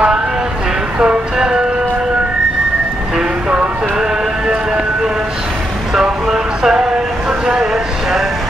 Panie, tylko Ty, tylko Ty jeden wiesz, co w mym sercu dzieje się.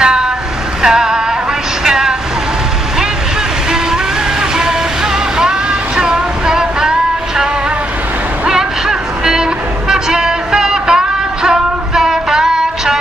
Popozna cały świat. Niech wszyscy ludzie zobaczą, zobaczą. Niech wszyscy ludzie zobaczą, zobaczą.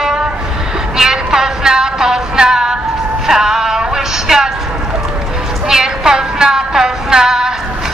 Niech pozna, pozna cały świat. Niech pozna, pozna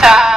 cały świat.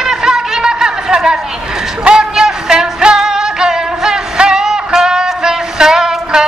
Podnosimy flagę wysoko, wysoko.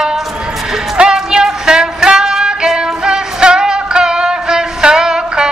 Podniosę flagę wysoko, wysoko.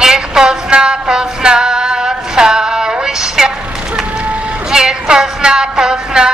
Niech pozna, pozna cały świat. Niech pozna, pozna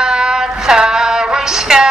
cały świat.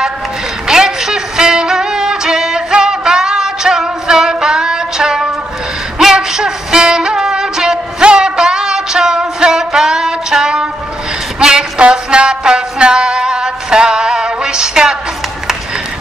Cały świat.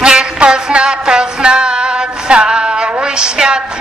Niech pozna, pozna cały świat.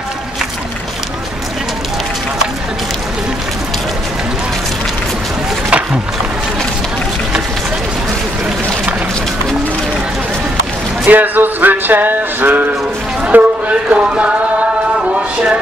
Jezus zwyciężył, to wykonało się.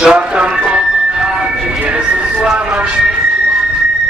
Szatan pokonany, Jezus złamał śmierć.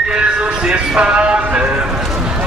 Jezus jest Panem,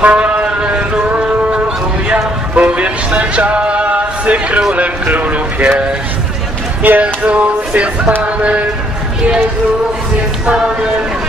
o Alleluja. Po wieczne czasy królem królów jest. Jezus jest Panem, Jezus jest Panem,